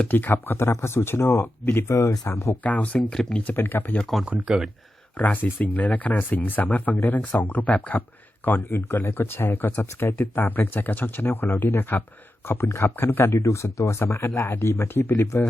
สวัสดีครับ ขอต้อนรับเข้าสู่ช่อง Believer 369 ซึ่งคลิปนี้จะเป็นการพยากรณ์คนเกิด ราศีสิงห์และลัคนาสิงห์สามารถฟังได้ทั้งสองรูปแบบครับ ก่อนอื่นกดไลค์กดแชร์กด subscribe ติดตามแรงใจกับช่องช anel ของเราด้วยนะครับ ขอบคุณครับขั้นการดูดูส่วนตัวสามารถอัดลาอดีมาที่ Believer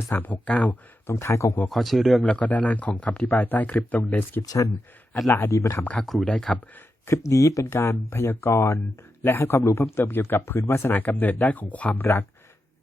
369 ตรงท้ายของหัวข้อชื่อเรื่อง แล้วก็ด้านล่างของคำอธิบายใต้คลิปตรง description อัดลาอดีมาถามค่าครูได้ครับคลิปนี้เป็นการพยากรณ์และให้ความรู้เพิ่มเติมเกี่ยวกับพื้นวาสนากำเนิดด้ของความรัก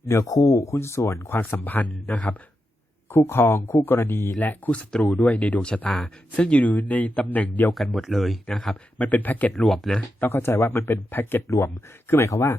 เนื้อคู่หุ้นส่วนความสัมพันธ์นะครับ คู่ครองคู่กรณีและคู่ศัตรูด้วยในดวงชะตา ซึ่งอยู่ในตำแหน่งเดียวกันหมดเลยนะครับ มันเป็นแพ็กเกจรวมนะต้องเข้าใจว่ามันเป็นแพ็กเกจรวม คือหมายความว่า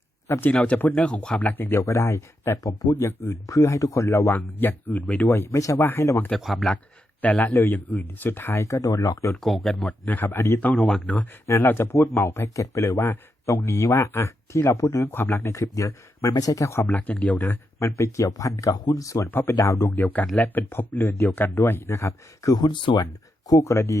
ตามจริงเราจะพูดเรื่องของความรักอย่างเดียวก็ได้ แต่ผมพูดอย่างอื่นเพื่อให้ทุกคนระวังอย่างอื่นไว้ด้วย ไม่ใช่ว่าให้ระวังแต่ความรัก แต่ละเลยอย่างอื่น สุดท้ายก็โดนหลอกโดนโกงกันหมดนะครับ อันนี้ต้องระวังเนาะนั้นเราจะพูดเหมาแพ็กเกจไปเลยว่า ตรงนี้ว่าอะที่เราพูดเรื่องความรักในคลิปเนี้ยมันไม่ใช่แค่ความรักอย่างเดียวนะ มันไปเกี่ยวพันกับหุ้นส่วนเพราะเป็นดาวดวงเดียวกัน และเป็นภพเรือนเดียวกันด้วยนะครับ คือหุ้นส่วนคู่กรณี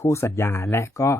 คู่สัญญาและก็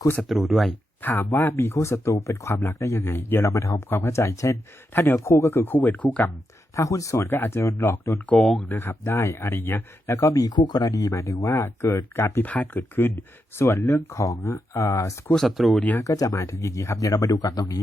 คู่ศัตรูด้วย ถามว่ามีคู่ศัตรูเป็นความรักได้ยังไง เดี๋ยวเรามาทำความเข้าใจ เช่น ถ้าเนื้อคู่ก็คือคู่เวรคู่กรรม ถ้าหุ้นส่วนก็อาจจะโดนหลอกโดนโกงนะครับได้อะไรเงี้ย แล้วก็มีคู่กรณีหมายถึงว่าเกิดการพิพาทเกิดขึ้น ส่วนเรื่องของอคู่ศัตรูเนี้ยก็จะหมายถึงอย่างนี้ครับเดี๋ยวเรามาดูกันตรงนี้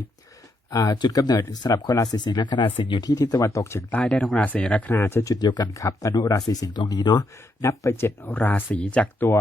จุดกำเนิดสำหรับคนราศีสิงห์ลัคนาสิงห์อยู่ที่ทิศตะวันตกเฉียงใต้ได้ทั้งราศีลัคนาใช้จุดเดียวกันครับตนุราศีสิงห์ตรงนี้เนาะนับไปเจ็ดราศีจากตัว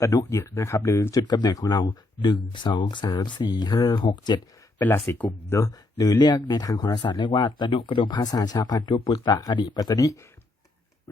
ตนุเนี่ยนะครับหรือจุดกำเนิดของเราหนึ่งสองสามสี่ห้าหกเจ็ด เป็นราศีกุมเนาะหรือเรียกในทางโหราศาสตร์เรียกว่าตนุกระดมภาษาชาพันธุปุตตะอดีปัตตนิ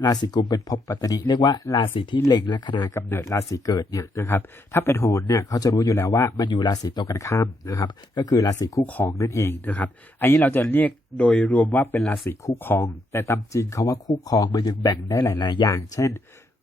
ราศีกุมเป็นภพปัตตนิเรียกว่าราศีที่เล็งลัคนากำเนิดราศีเกิดเนี่ยนะครับถ้าเป็นโหรเนี่ยเขาจะรู้อยู่แล้วว่ามันอยู่ราศีตรงกันข้ามนะครับก็คือราศีคู่ครองนั่นเองนะครับอันนี้เราจะเรียกโดยรวมว่าเป็นราศีคู่ครอง แต่ตามจริงคาว่าคู่ครองมันยังแบ่งได้หลาย ๆ อย่าง เช่น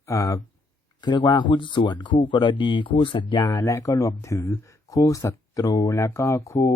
เอ่อเขาเรียกว่าหุ้นส่วนคู่กรณี คู่สัญญา และก็รวมถึงคู่ศั ตรูแล้วก็คู่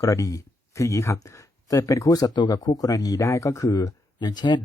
กรณีคืออย่างนี้ครับ จะเป็นคู่ศัตรูกับคู่กรณีได้ก็คือ อย่างเช่น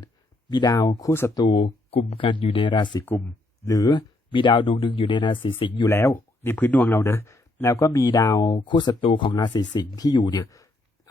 มีดาวคู่ศัตรูกลุ่มกันอยู่ในราศีกุม หรือมีดาวดวงหนึ่งอยู่ในราศีสิงห์อยู่แล้ว ในพื้นดวงเรานะ แล้วก็มีดาวคู่ศัตรูของราศีสิงห์ที่อยู่เนี่ย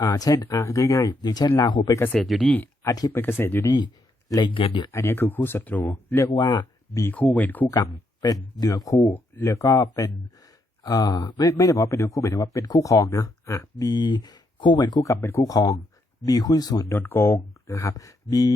อ่าเช่นอ่าง่าย ๆ อย่างเช่นราหูเป็นเกษตรอยู่นี่อาทิตย์เป็นเกษตรอยู่นี่เล็งกันเนี่ย อันนี้คือคู่ศัตรู เรียกว่ามีคู่เวรคู่กรรม เป็นเนื้อคู่ แล้วก็เป็น เอ่อไม่ไม่ได้บอกว่าเป็นคู่หมายถึงว่าเป็นคู่ครองนะอะมีคู่เวรคู่กรรมเป็นคู่ครอง มีหุ้นส่วนโดนโกงนะครับ มี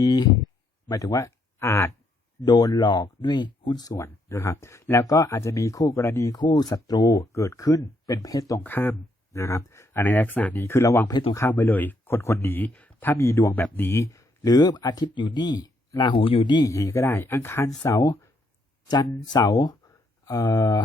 หมายถึงว่าอาจโดนหลอกด้วยหุ้นส่วนนะครับ แล้วก็อาจจะมีคู่กรณีคู่ศัตรูเกิดขึ้นเป็นเพศตรงข้ามนะครับอันในลักษณะนี้คือระวังเพศตรงข้ามไว้เลย คนคนนี้ถ้ามีดวงแบบนี้ หรืออาทิตย์อยู่นี่ราหูอยู่นี่อย่างนี้ก็ได้ อังคารเสาร์จันทร์เสาร์เอ่อ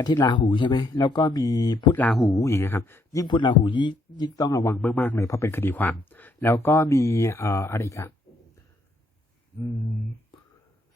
อาทิตย์ราหูใช่ไหมแล้วก็มีพุธราหูอย่างเงี้ยครับ ยิ่งพุธราหูยิ่งยิ่งต้องระวังมากๆเลยเพราะเป็นคดีความ แล้วก็มีเอ่ออะไรอีกอะ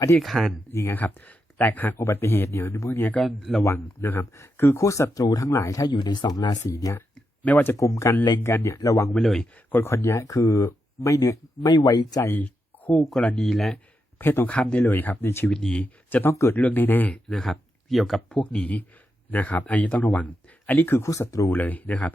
อาทิตย์อังคารอย่างเงี้ยครับแตกหักอุบัติเหตุเนี่ยพวกนี้ก็ระวังนะครับ คือคู่ศัตรูทั้งหลายถ้าอยู่ในสองราศีเนี้ยไม่ว่าจะกลุ่มกันเล็งกันเนี่ยระวังไว้เลย คนคนนี้คือไม่เนื้อไม่ไว้ใจคู่กรณีและเพศตรงข้ามได้เลยครับ ในชีวิตนี้จะต้องเกิดเรื่องแน่ๆนะครับ กี่ยวกับพวกนี้นะครับ อันนี้ต้องระวัง อันนี้คือคู่ศัตรูเลยนะครับ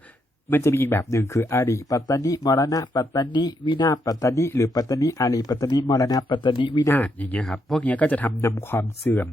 มันจะมีอีกแบบหนึ่งคืออาริปัตตนิมรณะปัตตนิวินาปัตตนิหรือปัตตนิอาริปัตตนิมรณะปัตตนิวินาอย่างเงี้ยครับพวกเนี้ยก็จะทำนำความเสื่อม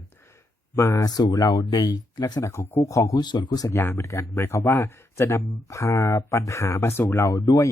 มาสู่เราในลักษณะของคู่ครองหุ้นส่วนคู่สัญญาเหมือนกัน หมายความว่าจะนำพาปัญหามาสู่เราด้วย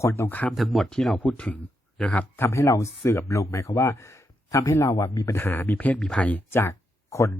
คนตรงข้ามทั้งหมดที่เราพูดถึงนะครับทำให้เราเสื่อมลงหมายความว่าทำให้เราอะมีปัญหามีเพศมีภัยจากคน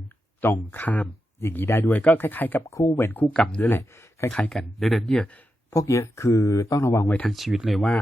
ตรงข้ามอย่างนี้ได้ด้วยก็คล้ายๆกับคู่เวรคู่กรรมนั่นแหละคล้ายๆ กันดังนั้นเนี่ยพวกเนี้ยคือต้องระวังไว้ทั้งชีวิตเลยว่า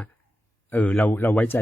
เออเราเราไว้ใจ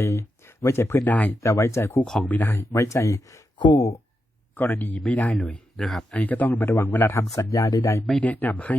ไว้ใจเพื่อนได้ แต่ไว้ใจคู่ครองไม่ได้ ไว้ใจคู่กรณีไม่ได้เลยนะครับอันนี้ก็ต้องมาระวังเวลาทำสัญญาใด ๆ ไม่แนะนำให้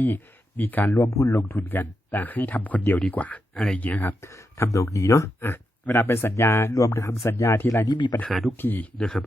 มีการร่วมหุ้นลงทุนกัน แต่ให้ทำคนเดียวดีกว่า อะไรอย่างเงี้ยครับทำตรงนี้เนาะอะเวลาเป็นสัญญารวมทำสัญญาทีไรนี่มีปัญหาทุกทีนะครับ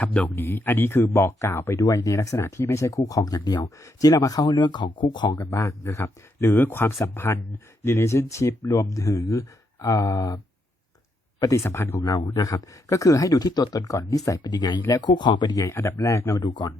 ทำนองนี้ อันนี้คือบอกกล่าวไปด้วยในลักษณะที่ไม่ใช่คู่ครองอย่างเดียว ที่เรามาเข้าเรื่องของคู่ครองกันบ้างนะครับ หรือความสัมพันธ์ relationship รวมถึงปฏิสัมพันธ์ของเรานะครับ ก็คือให้ดูที่ตัวตนก่อนนิสัยเป็นยังไง และคู่ครองเป็นยังไง อันดับแรกเราดูก่อน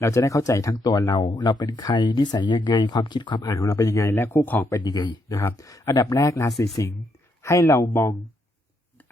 เราจะได้เข้าใจทั้งตัวเรา เราเป็นใครนิสัยยังไง ความคิดความอ่านของเราเป็นยังไง และคู่ครองเป็นยังไงนะครับ อันดับแรกราศีสิงห์ให้เรามอง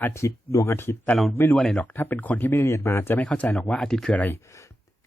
อาทิตย์ดวงอาทิตย์ แต่เราไม่รู้อะไรหรอก ถ้าเป็นคนที่ไม่ได้เรียนมาจะไม่เข้าใจหรอกว่าอาทิตย์คืออะไร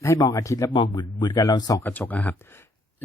ให้มองอาทิตย์แล้วมองเหมือนเหมือนกับเราส่องกระจกนะครับ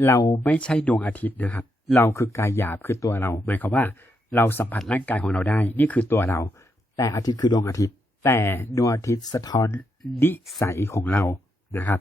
เราไม่ใช่ดวงอาทิตย์นะครับ เราคือกายหยาบคือตัวเราหมายความว่า เราสัมผัสร่างกายของเราได้ นี่คือตัวเรา แต่อาทิตย์คือดวงอาทิตย์ แต่ดวงอาทิตย์สะท้อนนิสัยของเรานะครับ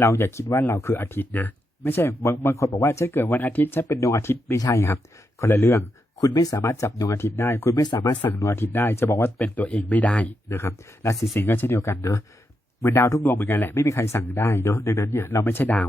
เราอย่าคิดว่าเราคืออาทิตย์นะไม่ใช่บางบางคนบอกว่าฉันเกิดวันอาทิตย์ฉันเป็นดวงอาทิตย์ไม่ใช่ครับ คนละเรื่อง คุณไม่สามารถจับดวงอาทิตย์ได้ คุณไม่สามารถสั่งดวงอาทิตย์ได้ จะบอกว่าเป็นตัวเองไม่ได้นะครับราศีสิงห์ก็เช่นเดียวกันเนาะเหมือนดาวทุกดวงเหมือนกันแหละไม่มีใครสั่งได้เนาะดังนั้นเนี่ยเราไม่ใช่ดาว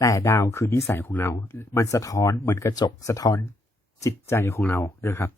แต่ดาวคือนิสัยของเรา มันสะท้อนเหมือนกระจกสะท้อนจิตใจของเรานะครับ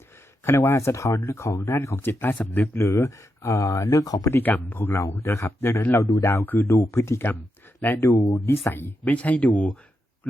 เขาเรียกว่าสะท้อนของด้านของจิตใต้สำนึกหรือเอ่อเรื่องของพฤติกรรมของเรานะครับ ดังนั้นเราดูดาวคือดูพฤติกรรม และดูนิสัยไม่ใช่ดู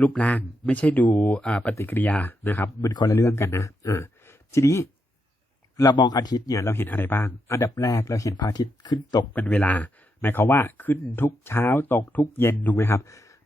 รูปร่าง ไม่ใช่ดูปฏิกิริยานะครับ มันคนละเรื่องกันนะอ่าทีนี้เรามองอาทิตย์เนี่ยเราเห็นอะไรบ้าง อันดับแรกเราเห็นพระอาทิตย์ขึ้นตกเป็นเวลา หมายความว่าขึ้นทุกเช้าตกทุกเย็นถูกไหมครับ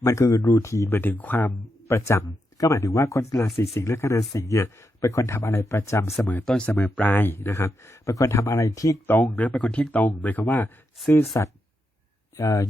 มันคือรูทีนหมายถึงความประจำก็หมายถึงว่าคนราศีสิงห์และคณะสิงห์เนี่ยเป็นคนทำอะไรประจำเสมอต้นเสมอปลายนะครับ เป็นคนทำอะไรเที่ยงตรงนะ เป็นคนเที่ยงตรงหมายความว่า ซื่อสัตย์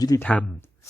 ยุติธรรม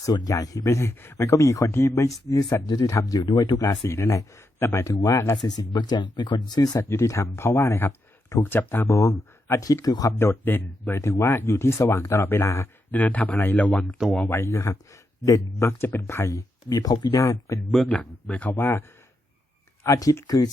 ส่วนใหญ่ไม่ใช่มันก็มีคนที่ไม่ซื่อสัตย์ยุติธรรมอยู่ด้วยทุกราศีนั่นแหละ แต่หมายถึงว่าราศีสิงห์มักจะเป็นคนซื่อสัตย์ยุติธรรมเพราะว่าอะไรครับ ถูกจับตามอง อาทิตย์คือความโดดเด่น หมายถึงว่าอยู่ที่สว่างตลอดเวลาดังนั้นทำอะไรระวังตัวไว้นะครับ เด่นมักจะเป็นภัย มีภพวินาศเป็นเบื้องหลัง หมายความว่า อาทิตย์คือ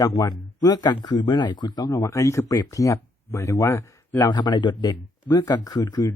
กลางวัน เมื่อกลางคืนเมื่อไหร่คุณต้องระวัง อันนี้คือเปรียบเทียบ หมายถึงว่าเราทำอะไรโดดเด่น เมื่อกลางคืนคือ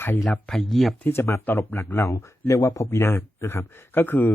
ภัยลับภัยเงียบที่จะมาตลบหลังเรา เรียกว่าพวินาศนะครับ ก็คือ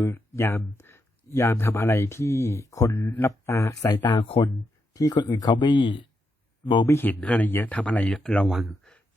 ยามยามทำอะไรที่คนรับตาสายตาคนที่คนอื่นเขาไม่มองไม่เห็นอะไรเงี้ยทำอะไรระวัง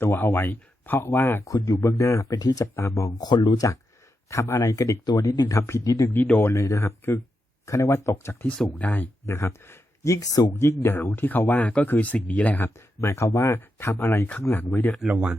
ตัวเอาไว้ เพราะว่าคุณอยู่เบื้องหน้าเป็นที่จับตามองคนรู้จักทำอะไรกระดิกตัวนิดนึงทำผิดนิดนึงนี่โดนเลยนะครับ คือเขาเรียกว่าตกจากที่สูงได้นะครับยิ่งสูงยิ่งหนาวที่เขาว่าก็คือสิ่งนี้แหละครับ หมายความว่าทำอะไรข้างหลังไว้เนี่ยระวัง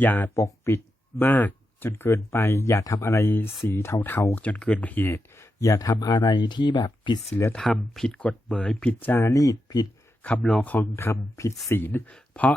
อย่าปกปิดมากจนเกินไป อย่าทำอะไรสีเทาๆ จนเกินเหตุ อย่าทำอะไรที่แบบผิดศีลธรรม ผิดกฎหมาย ผิดจารีต ผิดคำลอคองธรรม ผิดศีล เพราะ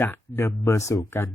จะนำมาสู่การ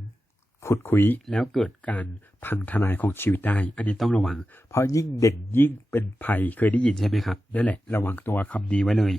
ขุดคุยแล้วเกิดการพังทลายของชีวิตได้ อันนี้ต้องระวัง เพราะยิ่งเด่นยิ่งเป็นภัยเคยได้ยินใช่ไหมครับ นั่นแหละระวังตัวคำนี้ไว้เลย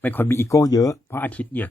เป็นคนมีอีโก้เยอะ เพราะอาทิตย์เนี่ย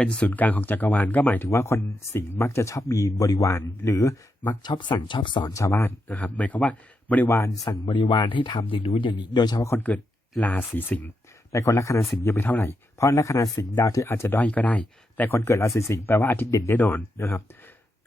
เป็นศูนย์กลางของจักรวาลก็หมายถึงว่าคนสิงห์มักจะชอบมีบริวาร หรือมักชอบสั่งชอบสอนชาวบ้านนะครับหมายความว่าบริวารสั่งบริวารให้ทำอย่างนู้นอย่างนี้ โดยเฉพาะคนเกิดราศีสิงห์แต่คนลัคนาสิงห์ยังไม่เท่าไหร่เพราะลัคนาสิงห์ดาวที่อาจจะด้อยก็ได้ แต่คนเกิดราศีสิงห์แปลว่าอาทิตย์เด่นแน่นอนนะครับ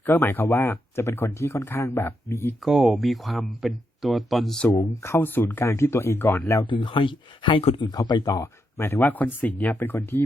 ก็หมายความว่าจะเป็นคนที่ค่อนข้างแบบมีอีโก้ มีความเป็นตัวตนสูงเข้าศูนย์กลางที่ตัวเองก่อน แล้วถึงให้ให้คนอื่นเขาไปต่อ หมายถึงว่าคนสิงห์เนี่ยเป็นคนที่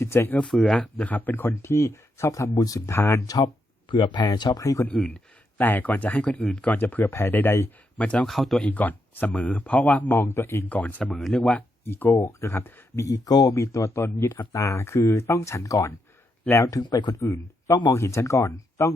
จิตใจเอื้อเฟื้อนะครับ เป็นคนที่ชอบทำบุญสุนทาน ชอบเผื่อแผ่ชอบให้คนอื่น แต่ก่อนจะให้คนอื่น ก่อนจะเผื่อแผ่ใด ๆ มันจะต้องเข้าตัวเองก่อนเสมอ เพราะว่ามองตัวเองก่อนเสมอ เรียกว่าอีโก้นะครับ มีอีโก้ มีตัวตนยึดอัตตา คือต้องฉันก่อน แล้วถึงไปคนอื่น ต้องมองเห็นฉันก่อน ต้อง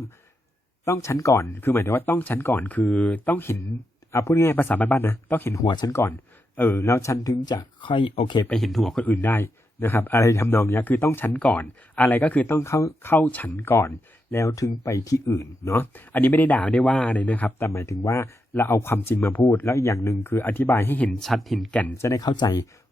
ต้องฉันก่อน คือหมายถึงว่าต้องฉันก่อน คือต้องเห็นเอาพูดง่ายๆภาษาบ้านๆนะ ต้องเห็นหัวฉันก่อน เออ แล้วฉันถึงจะค่อยโอเค ไปเห็นหัวคนอื่นได้ นะครับ อะไรทำนองเนี้ยคือต้องฉันก่อน อะไรก็คือต้องเข้าเข้าฉันก่อน แล้วถึงไปที่อื่นเนาะอันนี้ไม่ได้ด่าไม่ได้ว่าอะไรนะครับ แต่หมายถึงว่าเราเอาความจริงมาพูด แล้วอีกอย่างหนึ่งคืออธิบายให้เห็นชัดเห็นแก่นจะได้เข้าใจ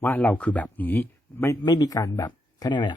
ว่าเราคือแบบนี้ไม่ไม่มีการแบบแค่ไหนอะไรอ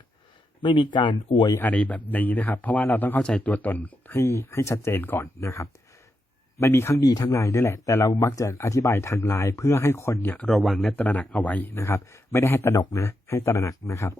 ไม่มีการอวยอะไรแบบนี้นะครับ เพราะว่าเราต้องเข้าใจตัวตนให้ให้ชัดเจนก่อนนะครับ มันมีทั้งดีทั้งลายนี่แหละ แต่เรามักจะอธิบายทางลายเพื่อให้คนเนี่ยระวังและตระหนักเอาไว้นะครับ ไม่ได้ให้ตระหนกนะ ให้ตระหนักนะครับ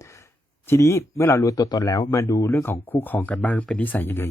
ทีนี้เมื่อเรารู้ตัวตนแล้วมาดูเรื่องของคู่ครองกันบ้างเป็นนิสัยยังไง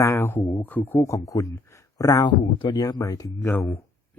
ราหูคือคู่ของคุณ ราหูตัวนี้หมายถึงเงา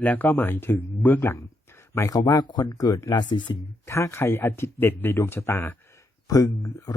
แล้วก็หมายถึงเบื้องหลัง หมายความว่าคนเกิดราศีสิงห์ถ้าใครอาทิตย์เด่นในดวงชะตา พึง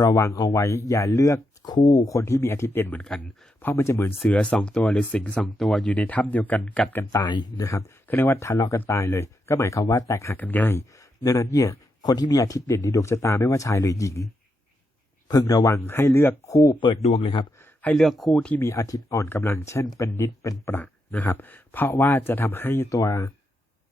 ระวังเอาไว้อย่าเลือก คู่คนที่มีอาทิตย์เด่นเหมือนกัน เพราะมันจะเหมือนเสือสองตัวหรือสิงสองตัวอยู่ในถ้ำเดียวกันกัดกันตายนะครับเขาเรียกว่าทะเลาะกันตายเลย ก็หมายความว่าแตกหักกันง่ายดังนั้นเนี่ยคนที่มีอาทิตย์เด่นในดวงชะตาไม่ว่าชายหรือหญิง พึงระวังให้เลือกคู่เปิดดวงเลยครับ ให้เลือกคู่ที่มีอาทิตย์อ่อนกำลัง เช่น เป็นนิดเป็นประนะครับ เพราะว่าจะทำให้ตัว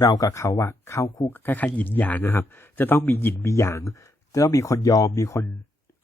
เรากับเขาอะเข้าคู่คล้ายๆหยินหยางนะครับ จะต้องมีหยินมีหยาง จะต้องมีคนยอมมีคน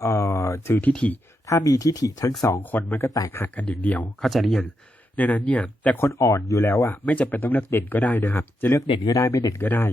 เอ่อถือทิฐิ ถ้ามีทิฐิทั้งสองคนมันก็แตกหักกันอย่างเดียว เข้าใจหรือยังดังนั้นเนี่ย แต่คนอ่อนอยู่แล้วอะ ไม่จำเป็นต้องเลือกเด่นก็ได้นะครับ จะเลือกเด่นก็ได้ไม่เด่นก็ได้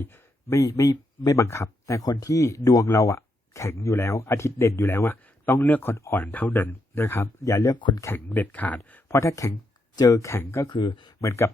ไม่ไม่ไม่บังคับ แต่คนที่ดวงเราอะ แข็งอยู่แล้ว อาทิตย์เด่นอยู่แล้วอะ ต้องเลือกคนอ่อนเท่านั้นนะครับ อย่าเลือกคนแข็งเด็ดขาด เพราะถ้าแข็งเจอแข็งก็คือเหมือนกับ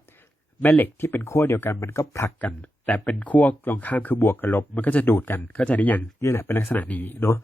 แม่เหล็กที่เป็นขั้วเดียวกันมันก็ผลักกัน แต่เป็นขั้วตรงข้ามคือบวกกับลบ มันก็จะดูดกันเข้าใจหรือยังนี่แหละเป็นลักษณะนี้เนาะ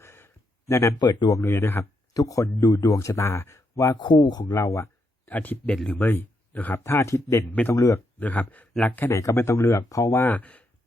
ดังนั้นเปิดดวงเลยนะครับ ทุกคนดูดวงชะตาว่าคู่ของเราอะอาทิตย์เด่นหรือไม่นะครับ ถ้าอาทิตย์เด่นไม่ต้องเลือกนะครับ รักแค่ไหนก็ไม่ต้องเลือก เพราะว่า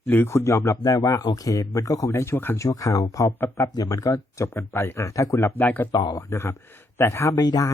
หรือคุณยอมรับได้ว่าโอเค มันก็คงได้ชั่วครั้งชั่วคราว พอแป๊บๆเดี๋ยวมันก็จบกันไปอะถ้าคุณรับได้ก็ต่อนะครับ แต่ถ้าไม่ได้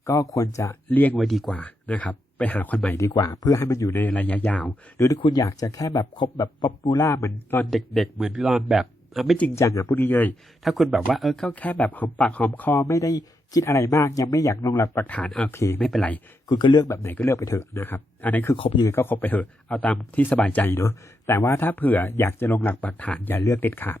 ก็ควรจะเลี่ยงไว้ดีกว่านะครับไปหาคนใหม่ดีกว่า เพื่อให้มันอยู่ในระยะยาว หรือถ้าคุณอยากจะแค่แบบคบแบบป๊อปปูล่าเหมือนตอนเด็ก ๆ เหมือนตอนแบบ ไม่จริงจังอะพูดง่ายๆถ้าคุณแบบว่าเออก็แค่แบบหอมปากหอมคอไม่ได้คิดอะไรมาก ยังไม่อยากลงหลักปักฐานโอเค ไม่เป็นไร คุณก็เลือกแบบไหนก็เลือกไปเถอะนะครับ อันนี้คือคบยังไงก็คบไปเถอะเอาตามที่สบายใจเนาะแต่ว่าถ้าเผื่ออยากจะลงหลักปักฐานอย่าเลือกเด็ดขาด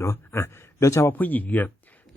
เนาะอะโดยเฉพาะผู้หญิงเนี่ย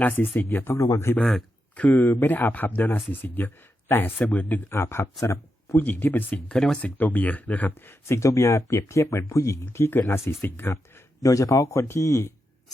ราศีสิงห์เนี่ยต้องระวังให้มาก คือไม่ได้อาภัพนะราศีสิงห์เนี่ยแต่เสมือนหนึ่งอาภัพสำหรับผู้หญิงที่เป็นสิงห์เขาเรียกว่าสิงห์ตัวเมียนะครับ สิงห์ตัวเมียเปรียบเทียบเหมือนผู้หญิงที่เกิดราศีสิงห์ครับ โดยเฉพาะคนที่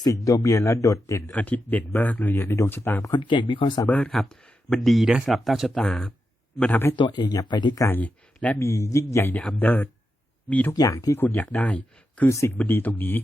สิงห์ตัวเมียแล้วโดดเด่นอาทิตย์เด่นมากเลยเนี่ยในดวงชะตาเป็นคนเก่งมีความสามารถครับ มันดีนะสำหรับเต้าชะตา มันทำให้ตัวเองอยากไปได้ไกล และมียิ่งใหญ่ในอำนาจ มีทุกอย่างที่คุณอยากได้ คือสิ่งมันดีตรงนี้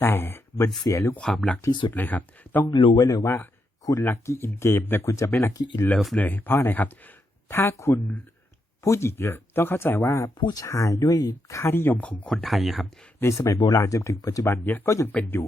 แต่มันเสียเรื่องความรักที่สุดเลยครับ ต้องรู้ไว้เลยว่าคุณลัคกี้อินเกมแต่คุณจะไม่ลัคกี้อินเลิฟเลยเพราะอะไรครับ ถ้าคุณผู้หญิงอะต้องเข้าใจว่าผู้ชายด้วยค่านิยมของคนไทยครับ ในสมัยโบราณจนถึงปัจจุบันเนี้ยก็ยังเป็นอยู่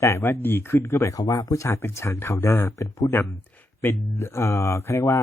แต่ว่าดีขึ้นก็หมายความว่าผู้ชายเป็นช้างเท้าหน้าเป็นผู้นำเป็นเอ่อเขาเรียกว่า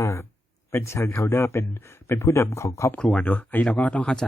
เป็นช้างเท้าหน้าเป็นเป็นผู้นำของครอบครัวเนาะอันนี้เราก็ต้องเข้าใจ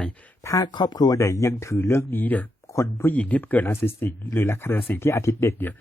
ถ้าครอบครัวไหนยังถือเรื่องนี้เนี่ยคนผู้หญิงที่เกิดราศีสิงห์หรือลัคนาสิงห์ที่อาทิตย์เด็ดเนี่ย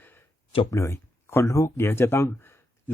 จบเลย คนพวกเนี้ยจะต้อง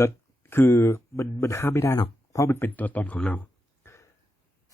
ลดคือมันมันห้ามไม่ได้หรอกเพราะมันเป็นตัวตนของเรา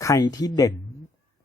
ใครที่เด่น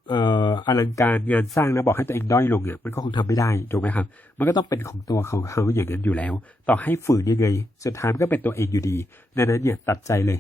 เอ่ออลังการงานสร้างแล้วบอกให้ตัวเองด้อยลงเนี่ยมันก็คงทำไม่ได้ถูกไหมครับ มันก็ต้องเป็นของตัวของเขาอย่างนั้นอยู่แล้ว ต่อให้ฝืนยังไงสุดท้ายมันก็เป็นตัวเองอยู่ดีดังนั้นเนี่ยตัดใจเลย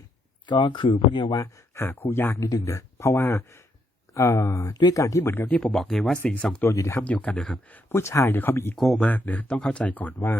ก็คือพูดง่ายว่าหาคู่ยากนิดนึงนะเพราะว่าเอ่อด้วยการที่เหมือนกับที่ผมบอกไงว่าสิ่งสองตัวอยู่ในถ้ำเดียวกันนะครับ ผู้ชายเนี่ยเขามีอีโก้มากนะต้องเข้าใจก่อนว่า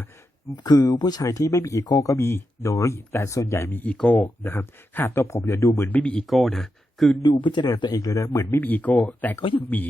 คือผู้ชายที่ไม่มีอีโก้ก็มีน้อย แต่ส่วนใหญ่มีอีโก้นะครับค่ะตัวผมเนี่ยดูเหมือนไม่มีอีโก้นะ คือดูพิจารณาตัวเองเลยนะเหมือนไม่มีอีโก้ แต่ก็ยังมี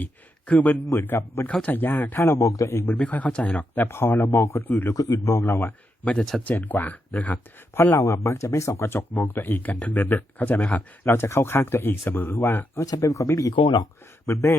คือมันเหมือนกับมันเข้าใจยาก ถ้าเรามองตัวเองมันไม่ค่อยเข้าใจหรอก แต่พอเรามองคนอื่นหรือคนอื่นมองเราอะ่ะ มันจะชัดเจนกว่านะครับ เพราะเราอะมักจะไม่ส่องกระจกมองตัวเองกันทั้งนั้นน่ะเข้าใจไหมครับ เราจะเข้าข้างตัวเองเสมอว่าเออฉันเป็นคนไม่มีอีโก้หรอก เหมือนแม่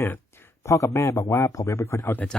พ่อกับแม่บอกว่าผมเป็นคนเอาแต่ใจ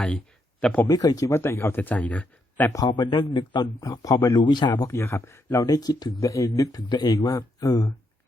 แต่ผมไม่เคยคิดว่าตัวเองเอาแต่ใจนะแต่พอมานั่งนึกตอนพอมารู้วิชาพวกนี้ครับ เราได้คิดถึงตัวเองนึกถึงตัวเองว่า เออ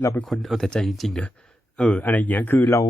เราเป็นคนเอาแต่ใจจริงๆนะ เออ อะไรอย่างเงี้ย คือเรา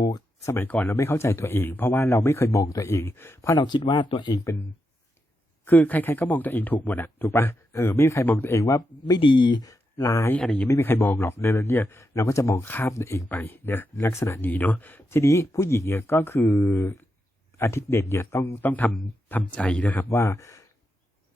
สมัยก่อนเราไม่เข้าใจตัวเอง เพราะว่าเราไม่เคยมองตัวเอง เพราะเราคิดว่าตัวเองเป็น คือใคร ๆ ก็มองตัวเองถูกหมดอะถูกปะเออ ไม่มีใครมองตัวเองว่าไม่ดีร้ายอะไรอย่างเงี้ยไม่มีใครมองหรอกดังนั้นเนี่ยเราก็จะมองข้ามตัวเองไปนะลักษณะนี้เนาะทีนี้ผู้หญิงเนี่ยก็คืออาทิตย์เด่นเนี่ยต้องต้องทำทำใจนะครับว่า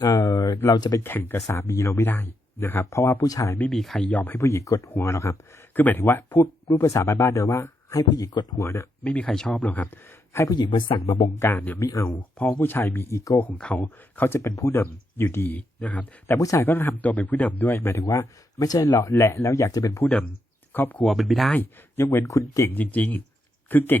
เออเราจะไปแข่งกับสามีเราไม่ได้ นะครับ เพราะว่าผู้ชายไม่มีใครยอมให้ผู้หญิงกดหัวหรอกครับ คือหมายถึงว่าพูดรูปภาษาบ้านๆนะว่าให้ผู้หญิงกดหัวเนี่ยไม่มีใครชอบหรอกครับ ให้ผู้หญิงมาสั่งมาบงการเนี่ยไม่เอา เพราะผู้ชายมีอีโก้ของเขา เขาจะเป็นผู้นำอยู่ดีนะครับ แต่ผู้ชายก็ต้องทำตัวเป็นผู้นำด้วย หมายถึงว่าไม่ใช่เลาะแหละแล้วอยากจะเป็นผู้นำครอบครัวมันไม่ได้ ยกเว้นคุณเก่งจริง ๆ คือเก่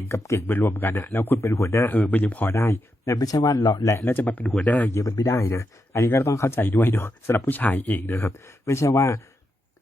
งกับเก่งมารวมกันอะแล้วคุณเป็นหัวหน้าเออมันยังพอได้แต่ไม่ใช่ว่าเลาะแหละแล้วจะมาเป็นหัวหน้าอย่างเงี้ยมันไม่ได้นะ อันนี้ก็ต้องเข้าใจด้วยเนาะสำหรับผู้ชายเองนะครับ ไม่ใช่ว่า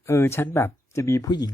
เออฉันแบบจะมีผู้หญิง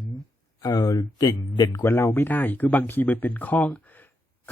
เออเก่งเด่นกว่าเราไม่ได้ คือบางทีมันเป็นข้อ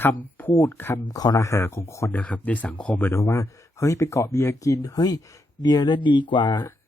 คำพูดคำคอรหาของคนนะครับ ในสังคมนะว่าเฮ้ยไปเกาะเบียร์กินเฮ้ยเบียร์นั้นดีกว่า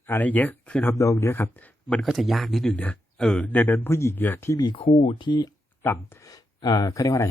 อะไรเงี้ย คือทำนองเนี้ยครับ มันก็จะยากนิดหนึ่งนะเออดังนั้นผู้หญิงอะที่มีคู่ที่ต่ำ เอ่อเขาเรียกว่าอะไร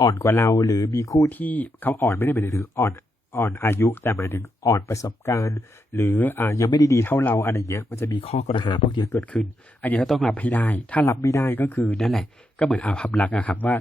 อ่อนกว่าเราหรือมีคู่ที่เขาอ่อนไม่ได้หมายถึงอ่อนอ่อนอายุแต่หมายถึงอ่อนประสบการณ์ หรืออยังไม่ได้ดีเท่าเราอะไรเงี้ยมันจะมีข้อกระหาพวกนี้เกิดขึ้น อันนี้ก็ต้องรับให้ได้ ถ้ารับไม่ได้ก็คือนั่นแหละ ก็เหมือนอาภัพรักอะครับว่า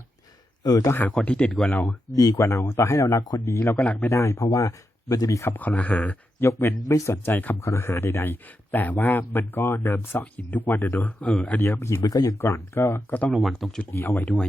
เออต้องหาคนที่เด่นกว่าเรา ดีกว่าเรา ต่อให้เรารักคนนี้เราก็รักไม่ได้ เพราะว่ามันจะมีคำคอรหา ยกเว้นไม่สนใจคำคอรหาใด ๆ แต่ว่ามันก็น้ำเสาะหินทุกวันนะเนาะเอออันนี้หินมันก็ยังกร่อนก็ก็ต้องระวังตรงจุดนี้เอาไว้ด้วย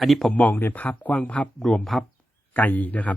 อันนี้ผมมองในภาพกว้างภาพรวมภาพไกลนะครับ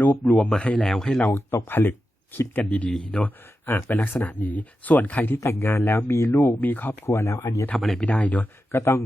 รวบรวมมาให้แล้วให้เราตกผลึกคิดกันดีๆเนาะอะเป็นลักษณะนี้ ส่วนใครที่แต่งงานแล้วมีลูกมีครอบครัวแล้ว อันนี้ทำอะไรไม่ได้เนาะก็ต้อง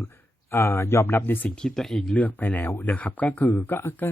อยอมรับในสิ่งที่ตัวเองเลือกไปแล้วนะครับ ก็คือก็ก็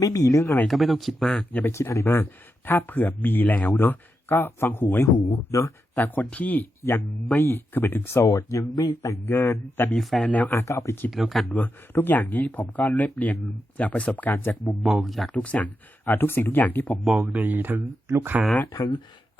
ไม่มีเรื่องอะไรก็ไม่ต้องคิดมาก อย่าไปคิดอะไรมาก ถ้าเผื่อมีแล้วเนาะ ก็ฟังหูไว้หูเนาะแต่คนที่ยังไม่คือหมายถึงโสด ยังไม่แต่งงาน แต่มีแฟนแล้วอะก็เอาไปคิดแล้วกันว่าทุกอย่างนี้ผมก็เรียบเรียงจากประสบการณ์จากมุมมองจากทุกสิ่งอ่าทุกสิ่งทุกอย่างที่ผมมองในทั้งลูกค้าทั้ง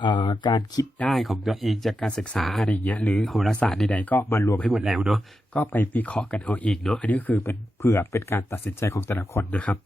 เอ่อการคิดได้ของตัวเองจากการศึกษาอะไรเงี้ยหรือโหราศาสตร์ใดๆก็มารวมให้หมดแล้วเนาะก็ไปวิเคราะห์กันเอาเองเนาะอันนี้ก็คือเป็นเผื่อเป็นการตัดสินใจของแต่ละคนนะครับ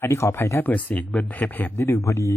อันนี้ขออภัยถ้าเผื่อเสียงมันแหบๆนิดนึงพอดี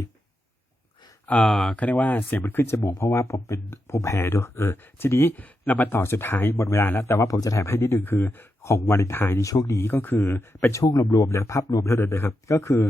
เอ่อเขาเรียกว่าเสียงมันขึ้นจมูกเพราะว่าผมเป็นภูมิแพ้เนอะเออทีนี้เรามาต่อสุดท้ายหมดเวลาแล้วแต่ว่าผมจะแถมให้นิดนึงคือของวาเลนไทน์ในช่วงนี้ก็คือเป็นช่วงรวมๆนะภาพรวมเท่านั้นนะครับ ก็คือ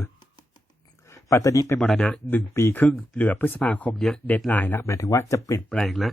ปัตตานีเป็นมรณะหนึ่งปีครึ่งเหลือพฤษภาคมเนี้ยเดทไลน์แล้วหมายถึงว่าจะเปลี่ยนแปลงแล้ว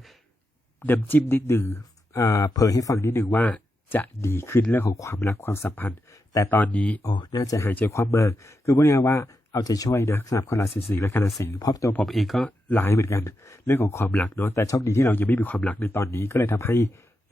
น้ำจิ้มนิดหนึ่งอ่าเผยให้ฟังนิดหนึ่งว่าจะดีขึ้นเรื่องของความรักความสัมพันธ์ แต่ตอนนี้โอ้น่าจะหายใจความมากคือพูดง่ายว่า เอาใจช่วยนะสำหรับคนราศีสิงห์และคณะสิงห์เพราะตัวผมเองก็ร้ายเหมือนกัน เรื่องของความรักเนาะแต่โชคดีที่เรายังไม่มีความรักในตอนนี้ก็เลยทำให้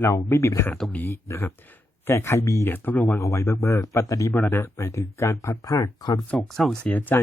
เราไม่มีปัญหาตรงนี้นะครับแก่ใครมีเนี่ยต้องระวังเอาไว้มากๆ ปัตตานีมรณะหมายถึงการพัดพากความโศกเศร้าเสียใจ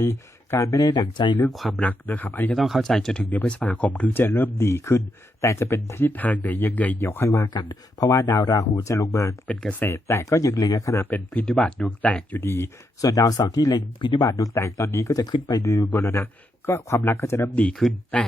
การไม่ได้ดั่งใจเรื่องความรักนะครับ อันนี้ก็ต้องเข้าใจจนถึงเดือนพฤษภาคมถึงจะเริ่มดีขึ้น แต่จะเป็นทิศทางไหนยังไงเดี๋ยวค่อยว่ากัน เพราะว่าดาวราหูจะลงมาเป็นเกษตร แต่ก็ยังเล็งลัคนาเป็นพินธุบาตดวงแตกอยู่ดี ส่วนดาวเสาร์ที่เล็งพินธุบาตดวงแตกตอนนี้ก็จะขึ้นไปในมรณะ ก็ความรักก็จะเริ่มดีขึ้น แต่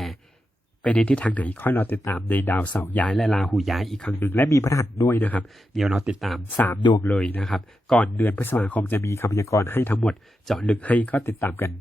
ไปในทิศทางไหนค่อยรอติดตามในดาวเสาร์ย้ายและราหูย้ายอีกครั้งหนึ่งและมีพระหัสด้วยนะครับ เดี๋ยวเราติดตาม 3 ดวงเลยนะครับ ก่อนเดือนพฤษภาคมจะมีคำพยากรณ์ให้ทั้งหมด เจาะลึกให้ก็ติดตามกัน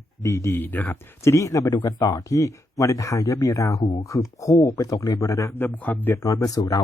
ดีๆนะครับ ทีนี้เรามาดูกันต่อที่วันทน์เนี่ยมีราหูคือคู่ไปตกเรือนมรณะนำความเดือดร้อนมาสู่เรา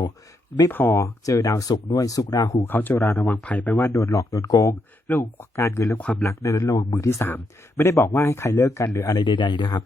ไม่พอเจอดาวศุกร์ด้วยศุกร์ราหูเขาจะราระวังภัยไปว่าโดนหลอกโดนโกงเรื่องการเงินและความรักดังนั้นระวังมือที่สามไม่ได้บอกว่าให้ใครเลิกกันหรืออะไรใด ๆนะครับ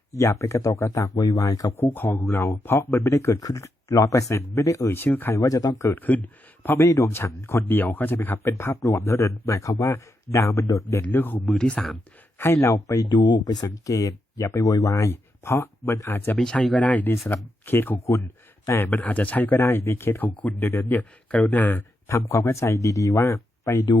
อย่าไปกระตอกกระตากวยวายกับคู่ครองของเรา เพราะมันไม่ได้เกิดขึ้นร้อยเปอร์เซ็นต์ไม่ได้เอ่ยชื่อใครว่าจะต้องเกิดขึ้น เพราะไม่ได้ดวงฉันคนเดียวเข้าใจไหมครับ เป็นภาพรวมเท่านั้น หมายความว่าดาวมันโดดเด่นเรื่องของมือที่สามให้เราไปดูไปสังเกต อย่าไปวยวายเพราะมันอาจจะไม่ใช่ก็ได้ในสำหรับเคสของคุณ แต่มันอาจจะใช่ก็ได้ในเคสของคุณดังนั้นเนี่ย กรุณาทำความเข้าใจดีๆว่า ไปดู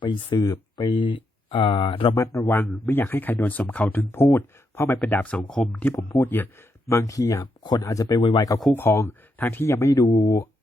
ไปสืบไป ระมัดระวัง ไม่อยากให้ใครโดนสมเขาถึงพูด เพราะมันเป็นดาบสองคมที่ผมพูดเนี่ยบางทีอะคนอาจจะไปโวยวายกับคู่ครองทั้งที่ยังไม่ดู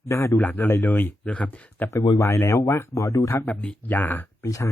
หน้าดูหลังอะไรเลยนะครับ แต่ไปโวยวายแล้วว่าหมอดูทักแบบนี้อย่าไม่ใช่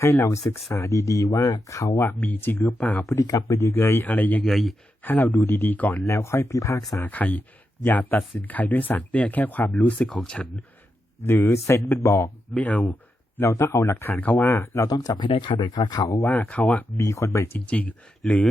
ให้เราศึกษาดีๆ ว่าเขาอะมีจริงหรือเปล่าพฤติกรรมเป็นยังไงอะไรยังไง ให้เราดูดีๆ ก่อนแล้วค่อยพิพากษาใคร อย่าตัดสินใครด้วยสารเตี้ยแค่ความรู้สึกของฉัน หรือเซนส์มันบอกไม่เอา เราต้องเอาหลักฐานเขาว่า เราต้องจับให้ได้คาไหนคาเขาว่าเขาอะมีคนใหม่จริง ๆ หรือ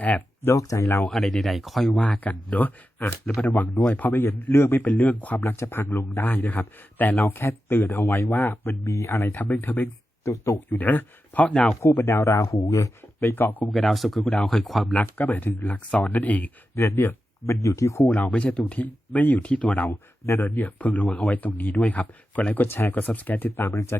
แอบนอกใจเราอะไรใดๆ ค่อยว่ากันเนาะอะแล้วมาระวังด้วย เพราะไม่งั้นเรื่องไม่เป็นเรื่องความรักจะพังลงได้นะครับ แต่เราแค่เตือนเอาไว้ว่ามันมีอะไรทำให้ทำให้ตุตุอยู่นะ เพราะดาวคู่เป็นดาวราหูไงไปเกาะกลุ่มกับดาวศุกร์คือดาวแห่งความรักก็หมายถึงหลักซ้อนนั่นเองดังนั้นเนี่ย มันอยู่ที่คู่เราไม่ใช่ตัวที่ไม่อยู่ที่ตัวเราดังนั้นเนี่ยเพิ่งระวังเอาไว้ตรงนี้ด้วยครับ กดไลค์กดแชร์กด subscribe ติดตามกำลังใจ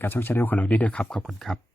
การช่องชาแนลของเราด้วยนะครับ ขอบคุณครับ